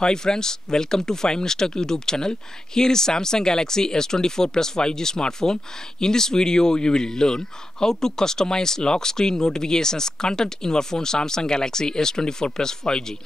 Hi friends, welcome to 5 Minutes Tech YouTube channel. Here is Samsung Galaxy S24 Plus 5G smartphone. In this video, you will learn how to customize lock screen notifications content in your phone Samsung Galaxy S24 Plus 5G.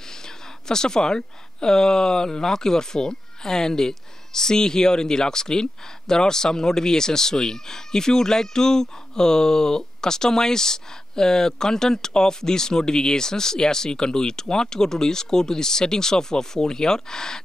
First of all, uh, lock your phone and see here in the lock screen there are some notifications showing. If you would like to uh, customize uh, content of these notifications yes you can do it what you got to do is go to the settings of a phone here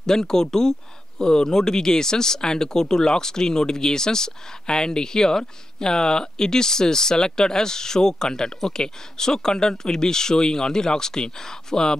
then go to uh, notifications and go to lock screen notifications. And here uh, it is uh, selected as show content. Okay so content will be showing on the lock screen. Uh,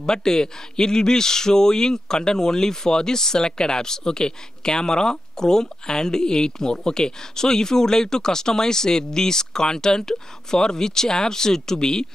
but uh, it will be showing content only for the selected apps. Okay camera chrome and 8 more. Okay so if you would like to customize uh, this content for which apps to be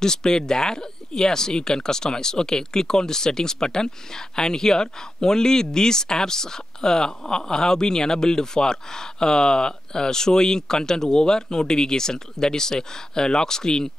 displayed there yes you can customize. Okay click on the settings button. And here only these apps uh, have been enabled for uh, uh, showing content over notification. That is a lock screen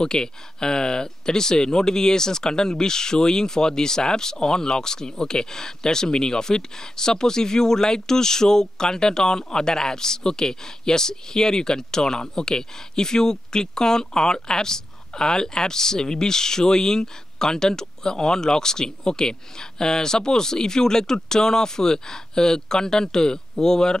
okay uh, that is uh, notifications content will be showing for these apps on lock screen. Okay that's the meaning of it. Suppose if you would like to show content on other apps okay yes here you can turn on. Okay if you click on all apps all apps will be showing content on lock screen. Okay. Uh, suppose if you would like to turn off uh, uh, content over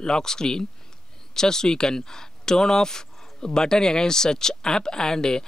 lock screen just you can turn off button against such app and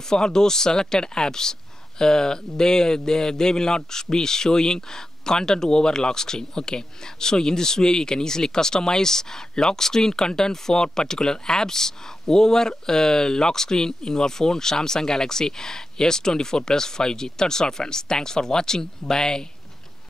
for those selected apps they, they they will not be showing content over lock screen. Okay. So in this way you can easily customize lock screen content for particular apps over uh, lock screen in your phone samsung galaxy s24 plus 5g that's all friends. Thanks for watching. Bye